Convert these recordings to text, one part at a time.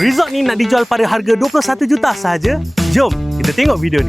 Resort ni nak dijual pada harga 21 juta sahaja. Jom kita tengok video ni.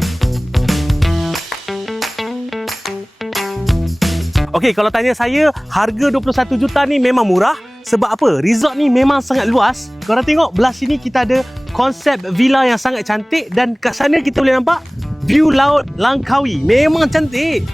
Okey, kalau tanya saya, harga 21 juta ni memang murah. Sebab apa? Resort ni memang sangat luas. Korang tengok belah sini kita ada konsep villa yang sangat cantik dan kat sana kita boleh nampak view laut Langkawi. Memang cantik.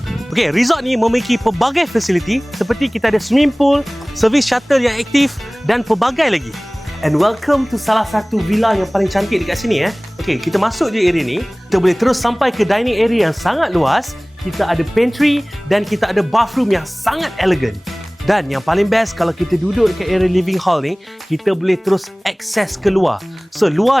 Okey, resort ni memiliki pelbagai fasiliti seperti kita ada swimming pool, servis shuttle yang aktif dan pelbagai lagi. And welcome to salah satu villa yang paling cantik dekat sini eh. Okey, kita masuk je area ni. Kita boleh terus sampai ke dining area yang sangat luas. Kita ada pantry dan kita ada bathroom yang sangat elegan. Dan yang paling best kalau kita duduk dekat area living hall ni, kita boleh terus akses keluar. So luar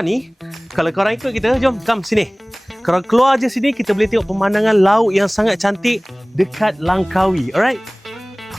ni, kalau korang ikut kita, jom come sini. Kalau keluar je sini, kita boleh tengok pemandangan laut yang sangat cantik dekat Langkawi. Alright?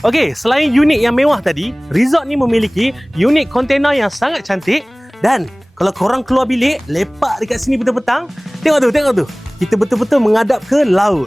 Okey, selain unit yang mewah tadi, resort ni memiliki unit kontena yang sangat cantik dan kalau korang keluar bilik, lepak dekat sini petang-petang, tengok tu, tengok tu. Kita betul-betul menghadap ke laut.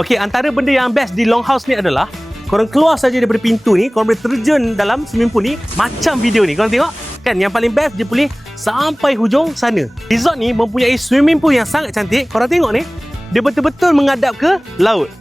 Okey, antara benda yang best di longhouse ni adalah korang keluar saja daripada pintu ni, korang boleh terjun dalam swimming pool ni macam video ni. Korang tengok? Kan yang paling best dia boleh sampai hujung sana. Resort ni mempunyai swimming pool yang sangat cantik. Korang tengok ni, dia betul-betul menghadap ke laut.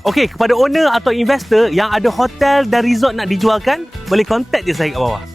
Okey, kepada owner atau investor yang ada hotel dan resort nak dijualkan, boleh contact je saya kat bawah.